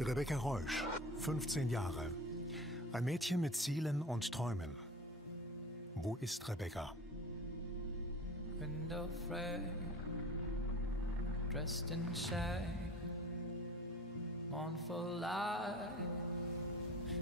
Rebecca Reusch, 15 Jahre. Ein Mädchen mit Zielen und Träumen. Wo ist Rebecca? Window frame, dressed in shame, mournful light,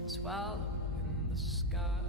swallow in the sky,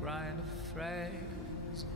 grind of phrase.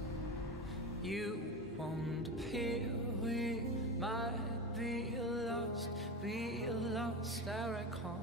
You won't appear, we might be lost, be lost, I recall.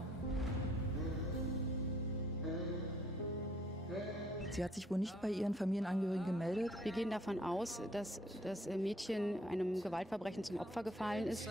Sie hat sich wohl nicht bei ihren Familienangehörigen gemeldet. Wir gehen davon aus, dass das Mädchen einem Gewaltverbrechen zum Opfer gefallen ist.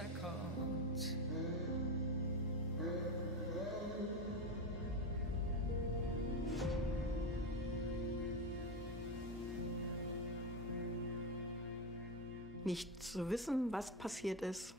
Nicht zu wissen, was passiert ist,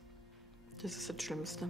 das ist das Schlimmste.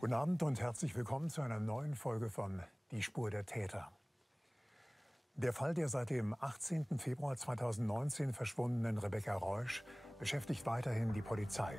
Guten Abend und herzlich willkommen zu einer neuen Folge von Die Spur der Täter. Der Fall der seit dem 18. Februar 2019 verschwundenen Rebecca Reusch beschäftigt weiterhin die Polizei.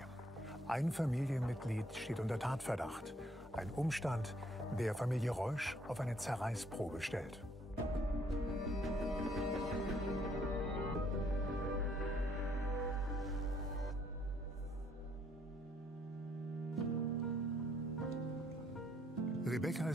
Ein Familienmitglied steht unter Tatverdacht. Ein Umstand, der Familie Reusch auf eine Zerreißprobe stellt.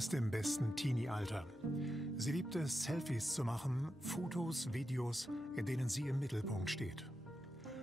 Ist im besten Teenie-Alter. Sie liebt es, Selfies zu machen, Fotos, Videos, in denen sie im Mittelpunkt steht.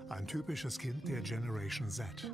Ein typisches Kind der Generation Z,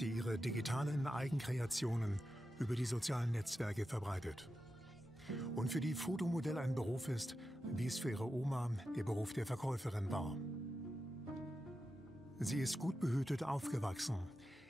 die ihre digitalen Eigenkreationen über die sozialen Netzwerke verbreitet. Und für die Fotomodell ein Beruf ist, wie es für ihre Oma der Beruf der Verkäuferin war. Sie ist gut behütet aufgewachsen,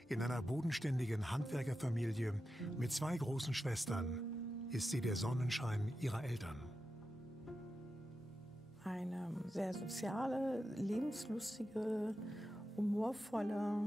in einer bodenständigen Handwerkerfamilie mit zwei großen Schwestern ist sie der Sonnenschein ihrer Eltern. Eine sehr soziale, lebenslustige, humorvolle,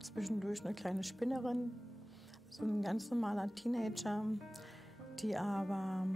zwischendurch eine kleine Spinnerin, so ein ganz normaler Teenager, die aber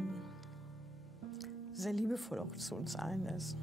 sehr liebevoll auch zu uns allen ist.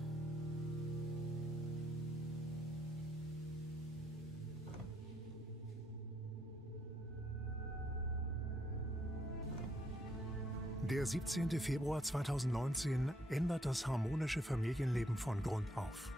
Der 17. Februar 2019 ändert das harmonische Familienleben von Grund auf.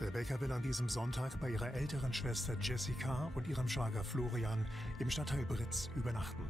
Rebecca will an diesem Sonntag bei ihrer älteren Schwester Jessica und ihrem Schwager Florian im Stadtteil Britz übernachten.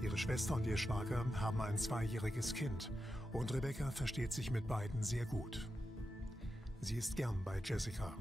Ihre Schwester und ihr Schwager haben ein zweijähriges Kind und Rebecca versteht sich mit beiden sehr gut. Sie ist gern bei Jessica.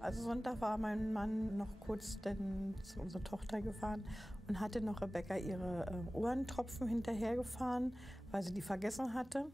Also Sonntag war mein Mann noch kurz denn zu unserer Tochter gefahren und hatte noch Rebecca ihre äh, Ohrentropfen hinterhergefahren, weil sie die vergessen hatte.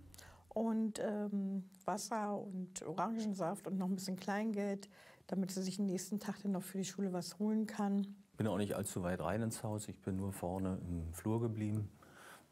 Und ähm, Wasser und Orangensaft und noch ein bisschen Kleingeld, damit sie sich den nächsten Tag dann noch für die Schule was holen kann. Ich bin auch nicht allzu weit rein ins Haus. Ich bin nur vorne im Flur geblieben,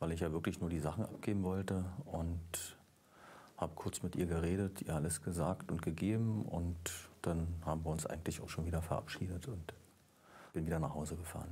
weil ich ja wirklich nur die Sachen abgeben wollte. Und habe kurz mit ihr geredet, ihr alles gesagt und gegeben und dann haben wir uns eigentlich auch schon wieder verabschiedet und bin wieder nach Hause gefahren.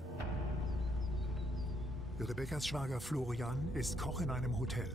Rebekkas Schwager Florian ist Koch in einem Hotel.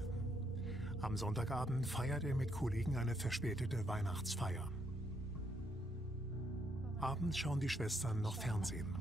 Am Sonntagabend feiert er mit Kollegen eine verspätete Weihnachtsfeier. Abends schauen die Schwestern noch Fernsehen.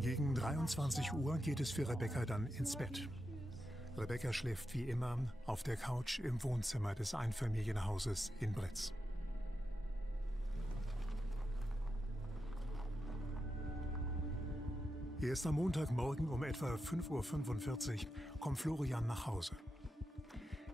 Gegen 23 Uhr geht es für Rebecca dann ins Bett. Rebecca schläft wie immer auf der Couch im Wohnzimmer des Einfamilienhauses in Bretz. Erst am Montagmorgen um etwa 5.45 Uhr kommt Florian nach Hause.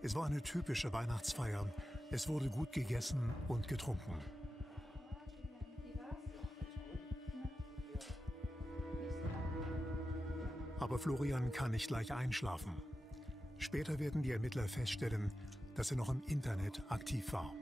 Es war eine typische Weihnachtsfeier. Es wurde gut gegessen und getrunken. Aber Florian kann nicht gleich einschlafen. Später werden die Ermittler feststellen, dass er noch im Internet aktiv war.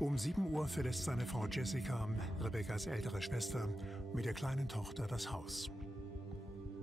Um 7 Uhr verlässt seine Frau Jessica, Rebecca's ältere Schwester, mit der kleinen Tochter das Haus.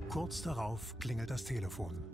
Kurz darauf klingelt das Telefon.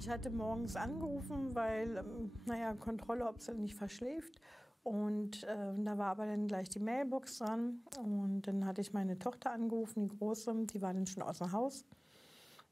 Ich hatte morgens angerufen, weil, ähm, naja, Kontrolle, ob sie nicht verschläft. Und äh, da war aber dann gleich die Mailbox dran. Und dann hatte ich meine Tochter angerufen, die Große, die war dann schon aus dem Haus.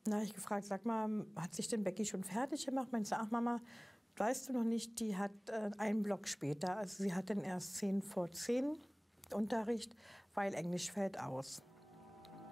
Dann habe ich gefragt, sag mal, hat sich denn Becky schon fertig gemacht? Meinte sie, ach Mama, weißt du noch nicht, die hat äh, einen Block später. Also sie hat dann erst 10 vor 10 Unterricht, weil Englisch fällt aus.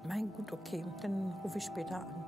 Mein gut, okay, dann rufe ich später an.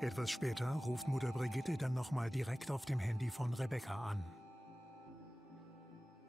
Etwas später ruft Mutter Brigitte dann nochmal direkt auf dem Handy von Rebecca an.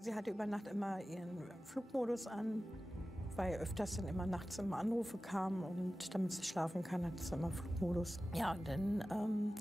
Sie hatte über Nacht immer ihren Flugmodus an, weil öfters dann immer nachts immer Anrufe kamen und damit sie schlafen kann, hat sie immer Flugmodus. Ja, und dann ähm,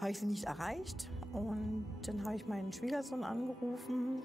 habe ich sie nicht erreicht und dann habe ich meinen Schwiegersohn angerufen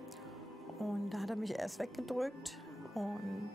und da hat er mich erst weggedrückt und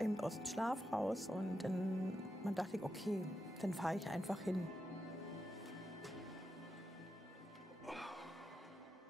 eben aus dem Schlaf raus und dann man dachte ich, okay, dann fahre ich einfach hin.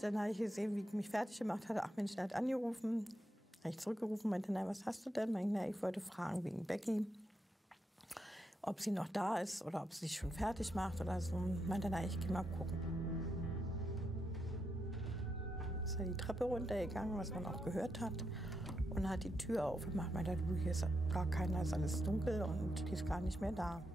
Dann habe ich gesehen, wie ich mich fertig gemacht hatte. Ach Mensch, er hat angerufen. Habe ich zurückgerufen, meinte, na, was hast du denn? Meinte, na, ich wollte fragen wegen Becky, ob sie noch da ist oder ob sie sich schon fertig macht oder so. Meinte, na, ich gehe mal gucken. Ist er die Treppe runtergegangen, was man auch gehört hat und hat die Tür aufgemacht. Meinte, du, hier ist gar keiner, ist alles dunkel und die ist gar nicht mehr da.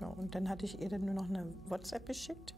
Ja, und dann hatte ich ihr dann nur noch eine WhatsApp geschickt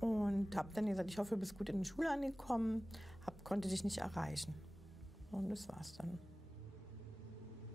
und habe dann gesagt, ich hoffe, du bist gut in die Schule angekommen, hab, konnte dich nicht erreichen. Und das war's dann.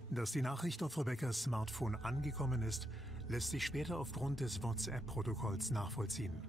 Dass die Nachricht auf Rebecca's Smartphone angekommen ist, lässt sich später aufgrund des WhatsApp-Protokolls nachvollziehen.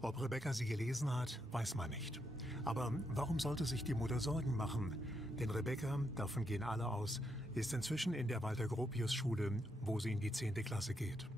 Ob Rebecca sie gelesen hat, weiß man nicht. Aber warum sollte sich die Mutter Sorgen machen? Denn Rebecca, davon gehen alle aus, ist inzwischen in der Walter-Gropius-Schule, wo sie in die 10. Klasse geht.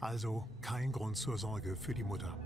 Also kein Grund zur Sorge für die Mutter.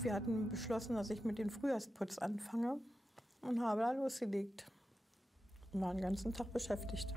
Wir hatten beschlossen, dass ich mit dem Frühjahrsputz anfange und habe da losgelegt. War den ganzen Tag beschäftigt.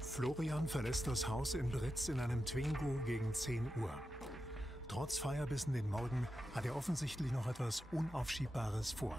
Florian verlässt das Haus in Britz in einem Twingo gegen 10 Uhr. Trotz Feier bis in den Morgen hat er offensichtlich noch etwas Unaufschiebbares vor.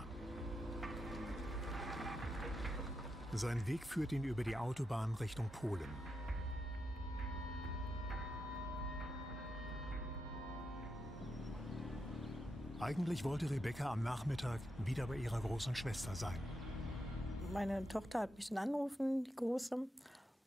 Sein Weg führt ihn über die Autobahn Richtung Polen. Eigentlich wollte Rebecca am Nachmittag wieder bei ihrer großen Schwester sein. Meine Tochter hat mich dann angerufen, die Große,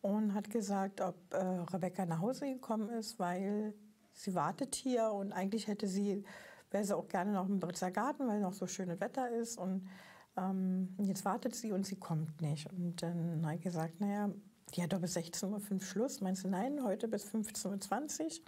und hat gesagt, ob äh, Rebecca nach Hause gekommen ist, weil sie wartet hier und eigentlich hätte sie, wäre sie auch gerne noch im Britzer Garten, weil noch so schönes Wetter ist und ähm, jetzt wartet sie und sie kommt nicht. Und dann habe ich gesagt, naja, die hat doch bis 16.05 Uhr Schluss. Meinst du, nein, heute bis 15.20 Uhr.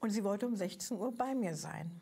Und sie wollte um 16 Uhr bei mir sein.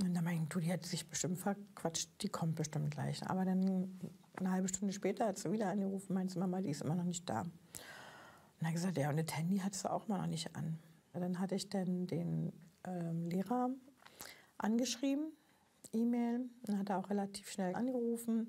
Und dann meinte ich, du, die hat sich bestimmt verquatscht, die kommt bestimmt gleich. Aber dann eine halbe Stunde später hat sie wieder angerufen, meinte Mama, die ist immer noch nicht da. Und dann gesagt, ja, und das Handy hat sie auch immer noch nicht an. Und dann hatte ich dann den ähm, Lehrer angeschrieben, E-Mail, dann hat er auch relativ schnell angerufen.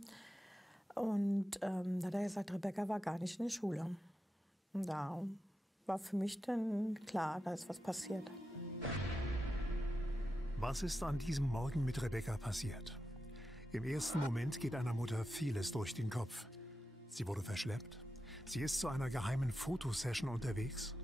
Und ähm, dann hat er gesagt, Rebecca war gar nicht in der Schule. Und da war für mich dann klar, da ist was passiert. Was ist an diesem Morgen mit Rebecca passiert? Im ersten Moment geht einer Mutter vieles durch den Kopf. Sie wurde verschleppt. Sie ist zu einer geheimen Fotosession unterwegs.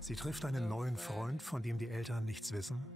Sie trifft einen neuen Freund, von dem die Eltern nichts wissen.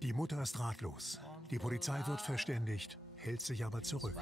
Die Mutter ist ratlos. Die Polizei wird verständigt, hält sich aber zurück.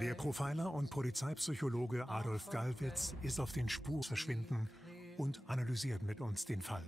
Der Profiler und Polizeipsychologe Adolf Gallwitz ist auf den Spur verschwinden und analysiert mit uns den Fall.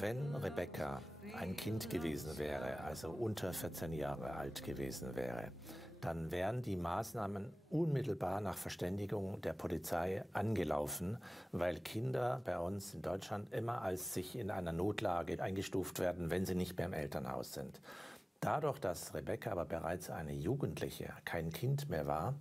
Wenn Rebecca ein Kind gewesen wäre, also unter 14 Jahre alt gewesen wäre, dann wären die Maßnahmen unmittelbar nach Verständigung der Polizei angelaufen, weil Kinder bei uns in Deutschland immer als sich in einer Notlage eingestuft werden, wenn sie nicht mehr im Elternhaus sind. Dadurch, dass Rebecca aber bereits eine Jugendliche, kein Kind mehr war,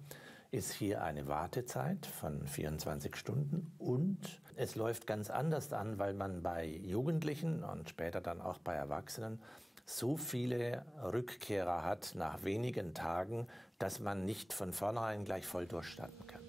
ist hier eine Wartezeit von 24 Stunden und es läuft ganz anders an, weil man bei Jugendlichen und später dann auch bei Erwachsenen so viele Rückkehrer hat nach wenigen Tagen, dass man nicht von vornherein gleich voll durchstarten kann.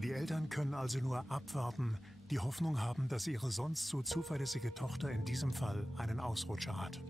Die Eltern können also nur abwarten, die Hoffnung haben, dass ihre sonst so zuverlässige Tochter in diesem Fall einen Ausrutscher hat.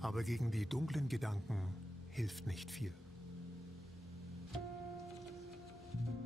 Aber gegen die dunklen Gedanken hilft nicht viel.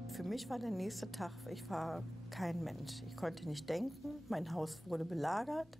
Für mich war der nächste Tag, ich war kein Mensch. Ich konnte nicht denken, mein Haus wurde belagert.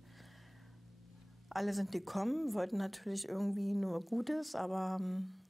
Alle sind gekommen, wollten natürlich irgendwie nur Gutes, aber ähm,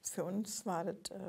für uns war das, äh,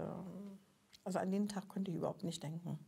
also an den Tag konnte ich überhaupt nicht denken.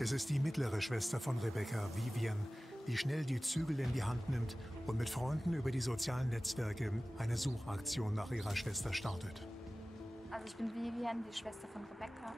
Es ist die mittlere Schwester von Rebecca, Vivian, die schnell die Zügel in die Hand nimmt und mit Freunden über die sozialen Netzwerke eine Suchaktion nach ihrer Schwester startet. Also ich bin Vivian, die Schwester von Rebecca.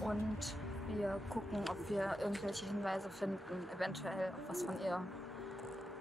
Und wir gucken, ob wir irgendwelche Hinweise finden, eventuell was von ihr,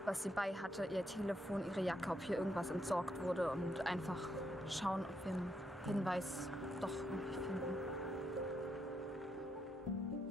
was sie bei hatte, ihr Telefon, ihre Jacke, ob hier irgendwas entsorgt wurde und einfach schauen, ob wir einen Hinweis doch irgendwie finden.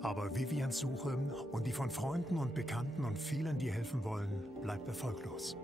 Aber Vivians Suche und die von Freunden und Bekannten und vielen, die helfen wollen, bleibt erfolglos.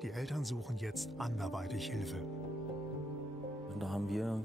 Die Eltern suchen jetzt anderweitig Hilfe. Und da haben wir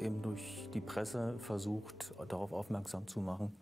eben durch die Presse versucht, darauf aufmerksam zu machen,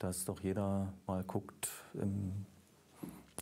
dass doch jeder mal guckt im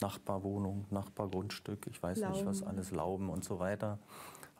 Nachbarwohnung, Nachbargrundstück, ich weiß Lauben. nicht was alles, Lauben und so weiter.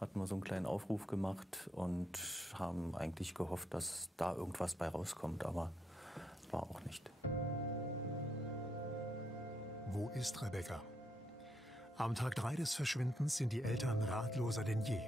Hatten wir so einen kleinen Aufruf gemacht und haben eigentlich gehofft, dass da irgendwas bei rauskommt, aber war auch nicht. Wo ist Rebecca? Am Tag 3 des Verschwindens sind die Eltern ratloser denn je.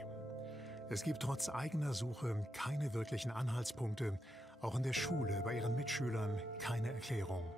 Es gibt trotz eigener Suche keine wirklichen Anhaltspunkte, auch in der Schule bei ihren Mitschülern keine Erklärung.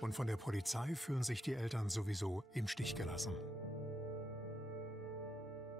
Und von der Polizei fühlen sich die Eltern sowieso im Stich gelassen.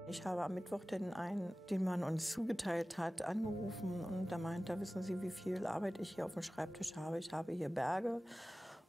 Ich habe am Mittwoch den einen, den man uns zugeteilt hat, angerufen und da meint er, wissen Sie, wie viel Arbeit ich hier auf dem Schreibtisch habe? Ich habe hier Berge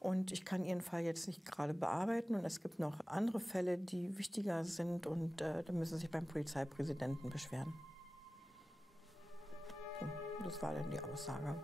und ich kann Ihren Fall jetzt nicht gerade bearbeiten. Und es gibt noch andere Fälle, die wichtiger sind. Und äh, da müssen Sie sich beim Polizeipräsidenten beschweren. Das war dann die Aussage.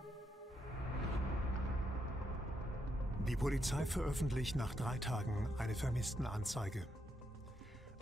Die Polizei veröffentlicht nach drei Tagen eine Vermisstenanzeige.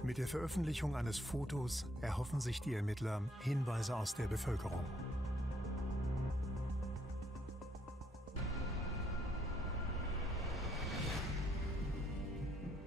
Mit der Veröffentlichung eines Fotos erhoffen sich die Ermittler Hinweise aus der Bevölkerung.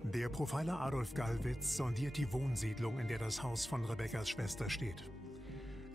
Der Profiler Adolf Gallwitz sondiert die Wohnsiedlung, in der das Haus von Rebekkas Schwester steht.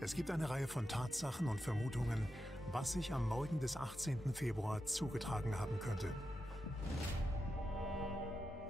Es gibt eine Reihe von Tatsachen und Vermutungen, was sich am Morgen des 18. Februar zugetragen haben könnte.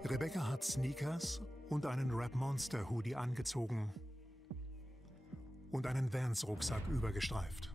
Rebecca hat Sneakers und einen Rap Monster Hoodie angezogen und einen Vans Rucksack übergestreift.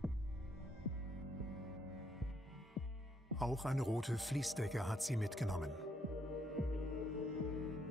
Auch eine rote Fließdecke hat sie mitgenommen.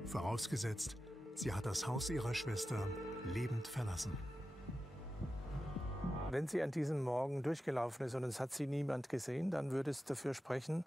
Vorausgesetzt, sie hat das Haus ihrer Schwester lebend verlassen. Wenn sie an diesem Morgen durchgelaufen ist und es hat sie niemand gesehen, dann würde es dafür sprechen,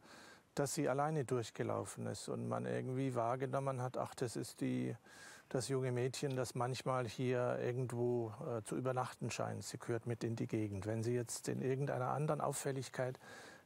dass sie alleine durchgelaufen ist und man irgendwie wahrgenommen hat, ach, das ist die, das junge Mädchen, das manchmal hier irgendwo äh, zu übernachten scheint. Sie gehört mit in die Gegend. Wenn sie jetzt in irgendeiner anderen Auffälligkeit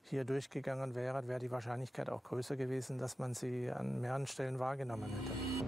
hier durchgegangen wäre, wäre die Wahrscheinlichkeit auch größer gewesen, dass man sie an mehreren Stellen wahrgenommen hätte.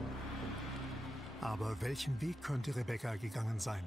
Aber welchen Weg könnte Rebecca gegangen sein?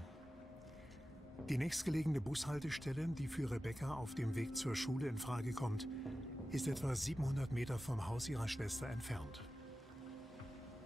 Die nächstgelegene Bushaltestelle, die für Rebecca auf dem Weg zur Schule in Frage kommt, ist etwa 700 Meter vom Haus ihrer Schwester entfernt.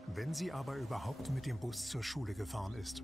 Wenn sie aber überhaupt mit dem Bus zur Schule gefahren ist,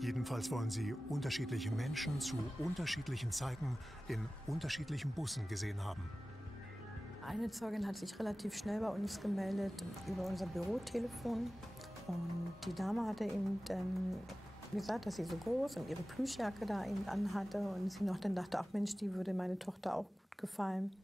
Jedenfalls wollen sie unterschiedliche Menschen zu unterschiedlichen Zeiten in unterschiedlichen Bussen gesehen haben. Eine Zeugin hat sich relativ schnell bei uns gemeldet über unser Bürotelefon. Und die Dame hatte eben ähm, gesagt, dass sie so groß und ihre Plüschjacke da eben anhatte. Und sie noch dann dachte, ach Mensch, die würde meine Tochter auch gut gefallen.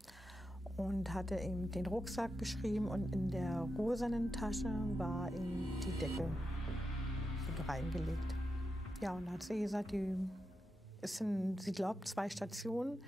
Und hatte eben den Rucksack beschrieben und in der rosanen Tasche war eben die Decke reingelegt. Ja, und hat sie gesagt, die ist in, sie glaubt, zwei Stationen.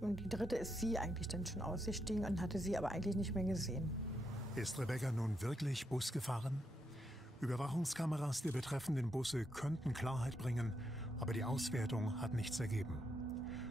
Und die dritte ist sie eigentlich dann schon ausgestiegen und hatte sie aber eigentlich nicht mehr gesehen. Ist Rebecca nun wirklich Bus gefahren? Überwachungskameras der betreffenden Busse könnten Klarheit bringen, aber die Auswertung hat nichts ergeben.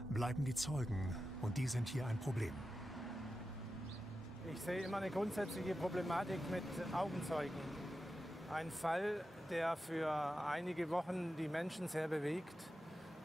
Bleiben die Zeugen und die sind hier ein Problem. Ich sehe immer eine grundsätzliche Problematik mit Augenzeugen. Ein Fall, der für einige Wochen die Menschen sehr bewegt,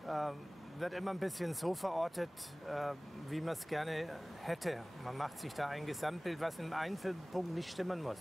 ähm, wird immer ein bisschen so verortet, äh, wie man es gerne hätte. Man macht sich da ein Gesamtbild, was im Einzelpunkt nicht stimmen muss.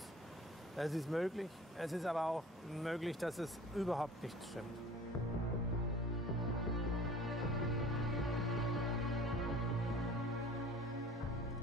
Das ist möglich, Es ist aber auch möglich, dass es überhaupt nicht stimmt.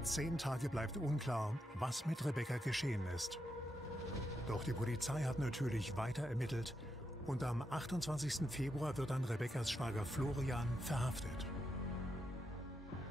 Zehn Tage bleibt unklar, was mit Rebecca geschehen ist. Doch die Polizei hat natürlich weiter ermittelt und am 28. Februar wird dann Rebeccas Schwager Florian verhaftet.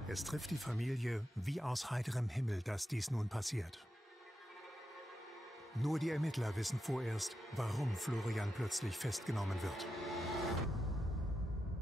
Es trifft die Familie wie aus heiterem Himmel, dass dies nun passiert. Nur die Ermittler wissen vorerst, warum Florian plötzlich festgenommen wird.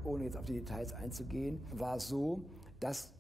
Ohne jetzt auf die Details einzugehen, war es so, dass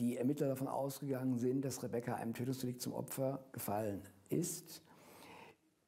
die Ermittler davon ausgegangen sind, dass Rebecca einem Tötungsdelikt zum Opfer gefallen ist.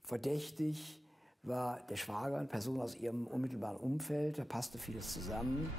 Verdächtig war der Schwager, eine Person aus ihrem unmittelbaren Umfeld, da passte vieles zusammen.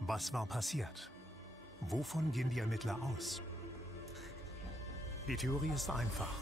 Was war passiert? Wovon gehen die Ermittler aus? Die Theorie ist einfach.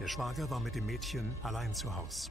Der Schwager war mit dem Mädchen allein zu Hause.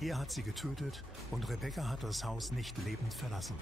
Er hat sie getötet und Rebecca hat das Haus nicht lebend verlassen.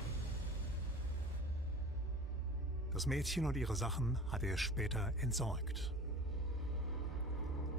Das Mädchen und ihre Sachen hat er später entsorgt.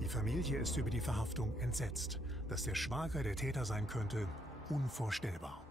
Die Familie ist über die Verhaftung entsetzt. Dass der Schwager der Täter sein könnte, unvorstellbar.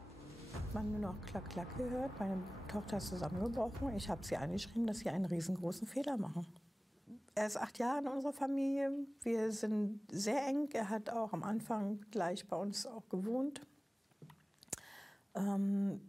Man nur noch Klack, Klack gehört. Meine Tochter ist zusammengebrochen. Ich habe sie angeschrieben, dass sie einen riesengroßen Fehler machen. Er ist acht Jahre in unserer Familie. Wir sind sehr eng. Er hat auch am Anfang gleich bei uns auch gewohnt. Ähm,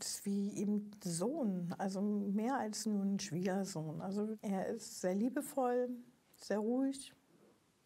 ist wie eben Sohn, also mehr als nur ein Schwiegersohn. Also er ist sehr liebevoll, sehr ruhig,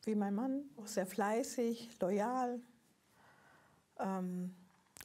wie mein Mann, auch sehr fleißig, loyal. Ähm,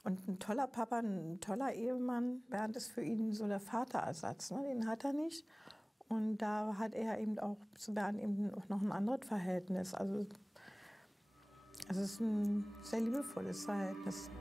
und ein toller Papa, ein toller Ehemann. Bernd ist für ihn so der Vaterersatz, ne? den hat er nicht. Und da hat er eben auch zu Bernd eben auch noch ein anderes Verhältnis. Also, es ist ein sehr liebevolles Verhältnis.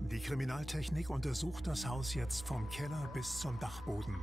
Die Kriminaltechnik untersucht das Haus jetzt vom Keller bis zum Dachboden,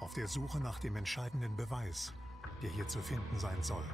auf der Suche nach dem entscheidenden Beweis, der hier zu finden sein soll.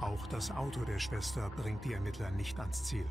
Auch das Auto der Schwester bringt die Ermittler nicht ans Ziel.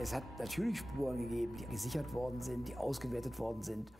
Es hat natürlich Spuren gegeben, die gesichert worden sind, die ausgewertet worden sind.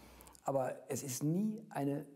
Aber es ist nie eine,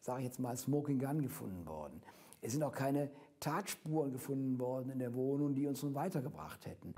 sage ich jetzt mal, Smoking Gun gefunden worden. Es sind auch keine Tatspuren gefunden worden in der Wohnung, die uns nun weitergebracht hätten.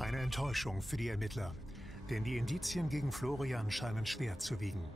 Eine Enttäuschung für die Ermittler, denn die Indizien gegen Florian scheinen schwer zu wiegen.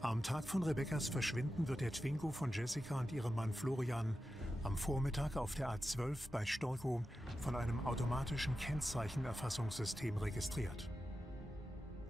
Am Tag von Rebekkas Verschwinden wird der Twingo von Jessica und ihrem Mann Florian am Vormittag auf der A12 bei Storkow von einem automatischen Kennzeichenerfassungssystem registriert.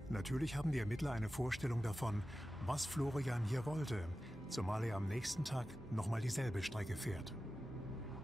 Natürlich haben die Ermittler eine Vorstellung davon, was Florian hier wollte, zumal er am nächsten Tag nochmal dieselbe Strecke fährt.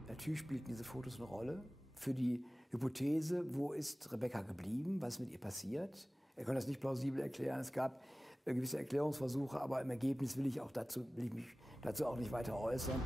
Natürlich spielten diese Fotos eine Rolle für die Hypothese, wo ist Rebecca geblieben, was ist mit ihr passiert. Er konnte das nicht plausibel erklären. Es gab äh, gewisse Erklärungsversuche, aber im Ergebnis will ich, auch dazu, will ich mich dazu auch nicht weiter äußern.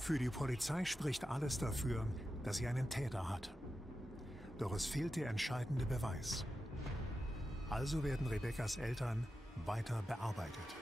Für die Polizei spricht alles dafür, dass sie einen Täter hat. Doch es fehlt der entscheidende Beweis. Also werden Rebekkas Eltern weiter bearbeitet.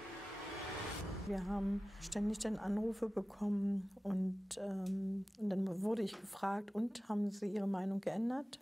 Wir haben ständig dann Anrufe bekommen und, ähm, und dann wurde ich gefragt, und haben Sie Ihre Meinung geändert?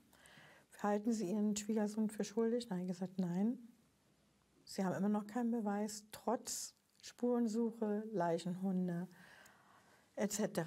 Halten Sie Ihren Schwiegersohn für schuldig? Nein, gesagt, nein. Sie haben immer noch keinen Beweis, trotz Spurensuche, Leichenhunde etc.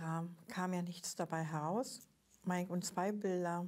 kam ja nichts dabei heraus. Mike und zwei Bilder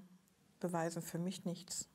beweisen für mich nichts.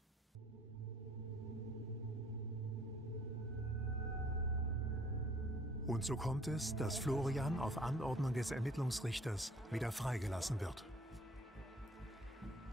Und so kommt es, dass Florian auf Anordnung des Ermittlungsrichters wieder freigelassen wird.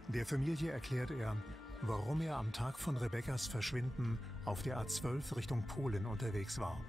Der Familie erklärt er, warum er am Tag von Rebekkas Verschwinden auf der A12 Richtung Polen unterwegs war.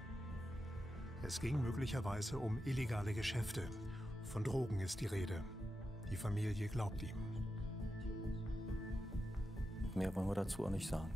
Es ging möglicherweise um illegale Geschäfte. Von Drogen ist die Rede. Die Familie glaubt ihm. Mehr wollen wir dazu auch nicht sagen.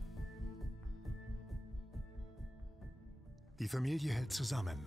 Die Familie hält zusammen.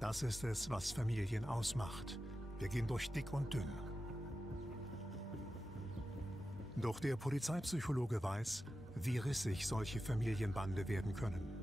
Das ist es, was Familien ausmacht. Wir gehen durch dick und dünn. Doch der Polizeipsychologe weiß, wie rissig solche Familienbande werden können.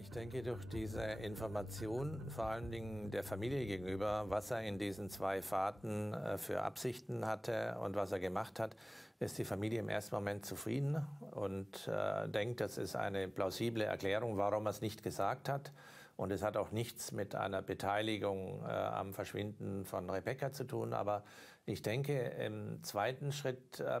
Denke, durch diese Information, vor allen Dingen der Familie gegenüber, was er in diesen zwei Fahrten äh, für Absichten hatte und was er gemacht hat, ist die Familie im ersten Moment zufrieden und äh, denkt, das ist eine plausible Erklärung, warum er es nicht gesagt hat. Und es hat auch nichts mit einer Beteiligung äh, am Verschwinden von Rebecca zu tun. Aber ich denke, im zweiten Schritt äh,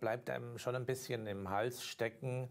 bleibt einem schon ein bisschen im Hals stecken,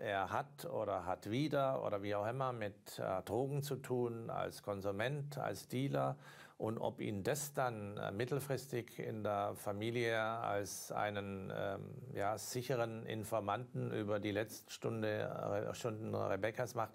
er hat oder hat wieder oder wie auch immer mit äh, Drogen zu tun, als Konsument, als Dealer. Und ob ihn das dann äh, mittelfristig in der Familie als einen ähm, ja, sicheren Informanten über die letzten Stunde, äh, Stunden Rebekkas macht,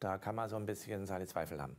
da kann man so ein bisschen seine Zweifel haben.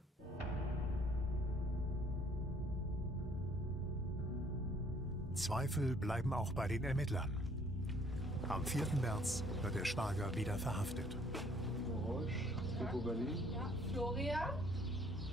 Zweifel bleiben auch bei den Ermittlern. Am 4. März wird der Schwager wieder verhaftet. Geräusch, Depot Berlin. Ja, Florian,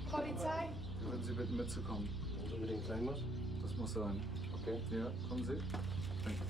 Polizei. Würden Sie bitten mitzukommen? Muss unbedingt sein muss? Das muss sein. Okay. Ja, kommen Sie. Danke.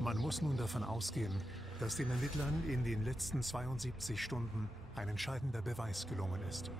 Man muss nun davon ausgehen, dass den Ermittlern in den letzten 72 Stunden ein entscheidender Beweis gelungen ist.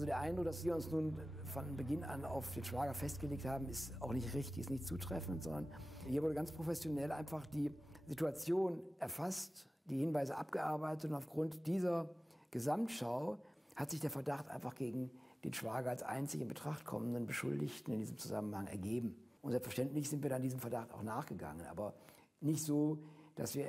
Also der Eindruck, dass wir uns nun von Beginn an auf den Schwager festgelegt haben, ist auch nicht richtig, ist nicht zutreffend, sondern hier wurde ganz professionell einfach die Situation erfasst, die Hinweise abgearbeitet und aufgrund dieser Gesamtschau hat sich der Verdacht einfach gegen den Schwager als einzig in Betracht kommenden Beschuldigten in diesem Zusammenhang ergeben. Und selbstverständlich sind wir dann diesem Verdacht auch nachgegangen, aber nicht so, dass wir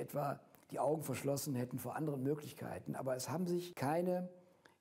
etwa die Augen verschlossen hätten vor anderen Möglichkeiten. Aber es haben sich keine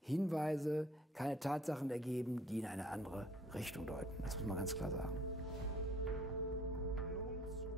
Hinweise, keine Tatsachen ergeben, die in eine andere Richtung deuten. Das muss man ganz klar sagen.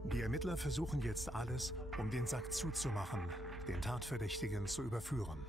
Die Ermittler versuchen jetzt alles, um den Sack zuzumachen, den Tatverdächtigen zu überführen.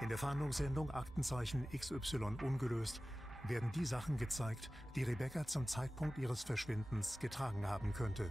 In der Fahndungssendung Aktenzeichen XY ungelöst werden die Sachen gezeigt, die Rebecca zum Zeitpunkt ihres Verschwindens getragen haben könnte.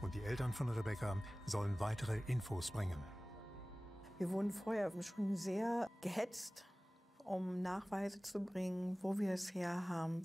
Und die Eltern von Rebecca sollen weitere Infos bringen. Wir wurden vorher schon sehr gehetzt um Nachweise zu bringen, wo wir es her haben,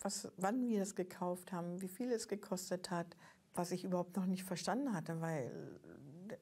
was, wann wir es gekauft haben, wie viel es gekostet hat, was ich überhaupt noch nicht verstanden hatte, weil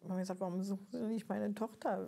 man hat gesagt, warum suchen Sie nicht meine Tochter?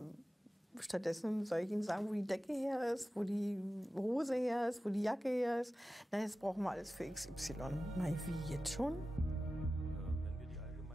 Stattdessen soll ich Ihnen sagen, wo die Decke her ist, wo die Hose her ist, wo die Jacke her ist. Nein, jetzt brauchen wir alles für XY. Nein, wie jetzt schon?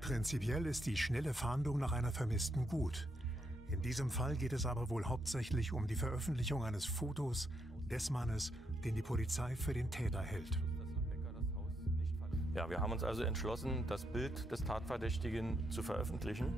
Prinzipiell ist die schnelle Fahndung nach einer Vermissten gut. In diesem Fall geht es aber wohl hauptsächlich um die Veröffentlichung eines Fotos des Mannes, den die Polizei für den Täter hält. Ja, wir haben uns also entschlossen, das Bild des Tatverdächtigen zu veröffentlichen.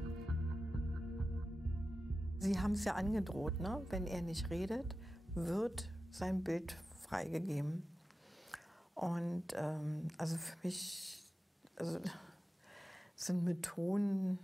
Sie haben es ja angedroht, ne? wenn er nicht redet, wird sein Bild freigegeben. Und ähm, also für mich also, sind Methoden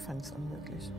fand es unmöglich.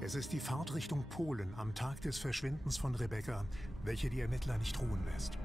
Es ist die Fahrt Richtung Polen am Tag des Verschwindens von Rebecca, welche die Ermittler nicht ruhen lässt.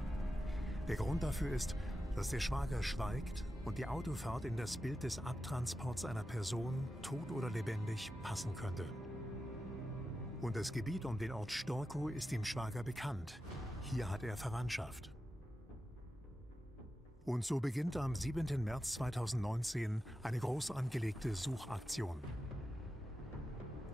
Der Grund dafür ist, dass der Schwager schweigt und die Autofahrt in das Bild des Abtransports einer Person, tot oder lebendig, passen könnte. Und das Gebiet um den Ort Storkow ist dem Schwager bekannt. Hier hat er Verwandtschaft. Und so beginnt am 7. März 2019 eine groß angelegte Suchaktion.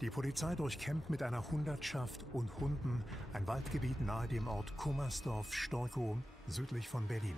Die Polizei durchkämmt mit einer Hundertschaft und Hunden ein Waldgebiet nahe dem Ort Kummersdorf-Storkow südlich von Berlin.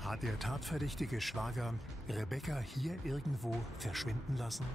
Hat der tatverdächtige Schwager Rebecca hier irgendwo verschwinden lassen?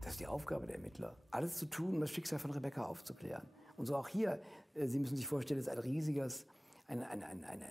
Das ist die Aufgabe der Ermittler, alles zu tun, um das Schicksal von Rebecca aufzuklären. Und so auch hier, äh, Sie müssen sich vorstellen, es ist ein riesiges, eine, eine, eine, eine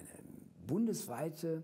bundesweite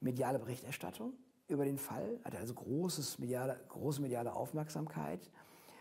mediale Berichterstattung über den Fall, hat also großes mediale, große mediale Aufmerksamkeit.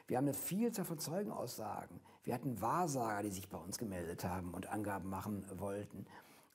Wir haben eine Vielzahl von Zeugenaussagen. Wir hatten Wahrsager, die sich bei uns gemeldet haben und Angaben machen wollten.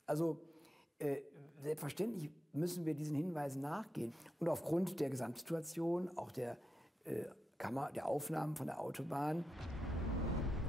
Also äh, selbstverständlich müssen wir diesen Hinweisen nachgehen. Und aufgrund der Gesamtsituation, auch der, äh, Kammer, der Aufnahmen von der Autobahn,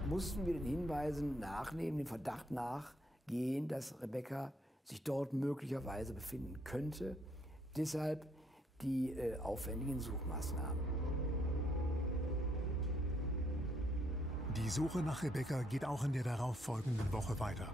mussten wir den Hinweisen nachnehmen, den Verdacht nachgehen, dass Rebecca sich dort möglicherweise befinden könnte. Deshalb die äh, aufwendigen Suchmaßnahmen. Die Suche nach Rebecca geht auch in der darauffolgenden Woche weiter.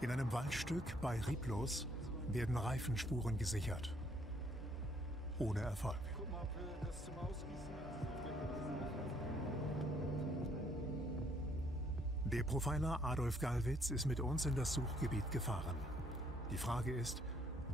In einem Waldstück bei Riblos werden Reifenspuren gesichert. Ohne Erfolg. Der Profiler Adolf Gallwitz ist mit uns in das Suchgebiet gefahren. Die Frage ist,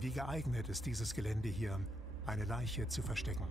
wie geeignet ist dieses Gelände hier, eine Leiche zu verstecken?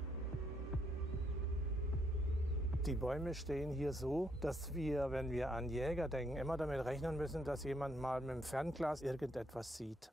Die Bäume stehen hier so, dass wir, wenn wir an Jäger denken, immer damit rechnen müssen, dass jemand mal mit dem Fernglas irgendetwas sieht.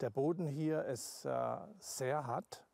Der Boden hier ist äh, sehr hart.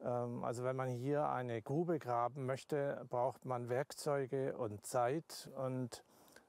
Ähm, also wenn man hier eine Grube graben möchte, braucht man Werkzeuge und Zeit. Und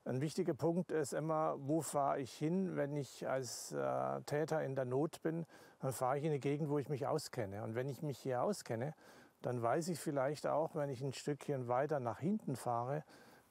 ein wichtiger Punkt ist immer, wo fahre ich hin, wenn ich als äh, Täter in der Not bin. Dann fahre ich in eine Gegend, wo ich mich auskenne. Und wenn ich mich hier auskenne, dann weiß ich vielleicht auch, wenn ich ein Stückchen weiter nach hinten fahre,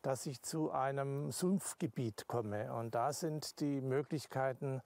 dass ich zu einem Sumpfgebiet komme. Und da sind die Möglichkeiten,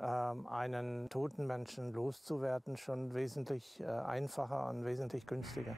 ähm, einen toten Menschen loszuwerden, schon wesentlich äh, einfacher und wesentlich günstiger.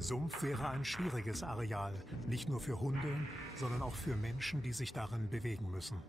Sumpf wäre ein schwieriges Areal, nicht nur für Hunde, sondern auch für Menschen, die sich darin bewegen müssen.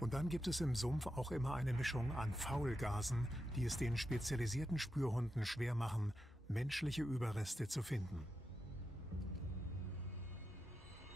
Und dann gibt es im Sumpf auch immer eine Mischung an Faulgasen, die es den spezialisierten Spürhunden schwer machen, menschliche Überreste zu finden.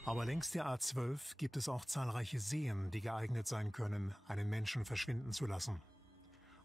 Aber längs der A12 gibt es auch zahlreiche Seen, die geeignet sein können, einen Menschen verschwinden zu lassen.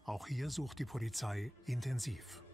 Auch hier sucht die Polizei intensiv.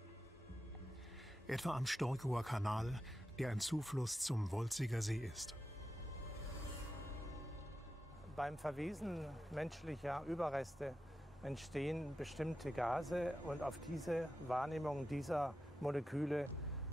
Etwa am Storkower Kanal, der ein Zufluss zum Wolziger See ist. Beim Verwesen menschlicher Überreste entstehen bestimmte Gase und auf diese Wahrnehmung dieser Moleküle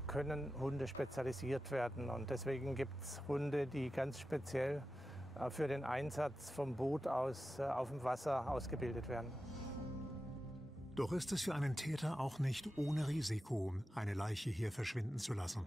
können Hunde spezialisiert werden. Und deswegen gibt es Hunde, die ganz speziell äh, für den Einsatz vom Boot aus äh, auf dem Wasser ausgebildet werden. Doch ist es für einen Täter auch nicht ohne Risiko, eine Leiche hier verschwinden zu lassen.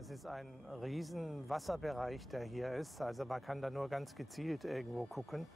Es ist ein riesen Wasserbereich, der hier ist. Also man kann da nur ganz gezielt irgendwo gucken.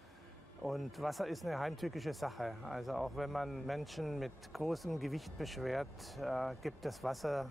Und Wasser ist eine heimtückische Sache. Also auch wenn man Menschen mit großem Gewicht beschwert, äh, gibt das Wasser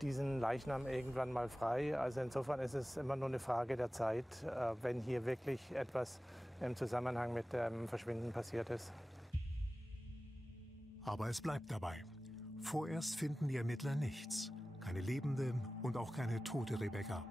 diesen Leichnam irgendwann mal frei. Also insofern ist es immer nur eine Frage der Zeit, äh, wenn hier wirklich etwas im Zusammenhang mit dem Verschwinden passiert ist. Aber es bleibt dabei. Vorerst finden die Ermittler nichts keine lebende und auch keine tote Rebecca.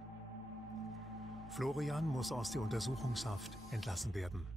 Florian muss aus der Untersuchungshaft entlassen werden.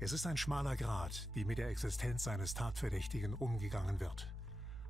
Es ist ein schmaler Grat, wie mit der Existenz seines Tatverdächtigen umgegangen wird.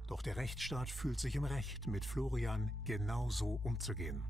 Doch der Rechtsstaat fühlt sich im Recht, mit Florian genau so umzugehen.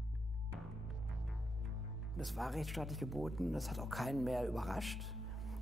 Das war rechtsstaatlich geboten, das hat auch keinen mehr überrascht.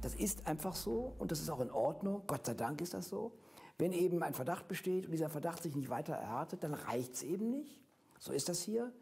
Das ist einfach so und das ist auch in Ordnung. Gott sei Dank ist das so. Wenn eben ein Verdacht besteht und dieser Verdacht sich nicht weiter erhärtet, dann reicht es eben nicht. So ist das hier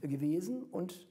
gewesen. Und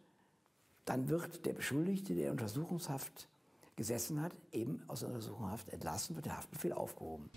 dann wird der Beschuldigte, der in Untersuchungshaft gesessen hat, eben aus der Untersuchungshaft entlassen, wird der Haftbefehl aufgehoben.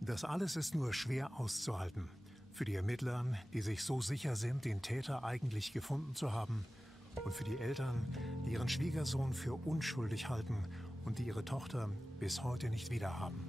Das alles ist nur schwer auszuhalten. Für die Ermittler, die sich so sicher sind, den Täter eigentlich gefunden zu haben. Und für die Eltern, die ihren Schwiegersohn für unschuldig halten und die ihre Tochter bis heute nicht wiederhaben.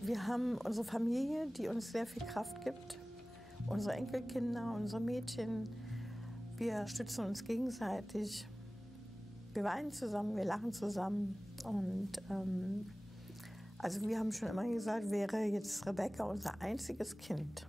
Wir haben unsere Familie, die uns sehr viel Kraft gibt. Unsere Enkelkinder, unsere Mädchen. Wir stützen uns gegenseitig. Wir weinen zusammen, wir lachen zusammen. Und ähm, also wir haben schon immer gesagt, wäre jetzt Rebecca unser einziges Kind,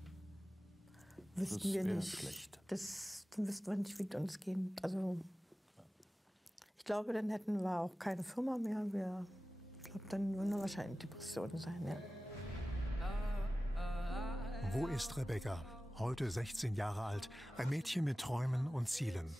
wüssten wir nicht. Schlecht. Das, dann wüssten wir nicht, wie es uns geht. Also glaube, dann hätten wir auch keine Firma mehr. Wir, ich glaube, dann würden wir wahrscheinlich Depressionen sein. Ja. Wo ist Rebecca? Heute 16 Jahre alt, ein Mädchen mit Träumen und Zielen.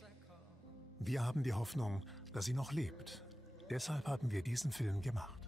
Wir haben die Hoffnung, dass sie noch lebt. Deshalb haben wir diesen Film gemacht.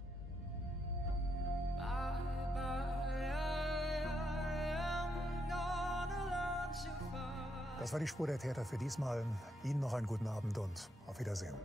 Das war die Spur der Täter für diesmal. Ihnen noch einen guten Abend und auf Wiedersehen.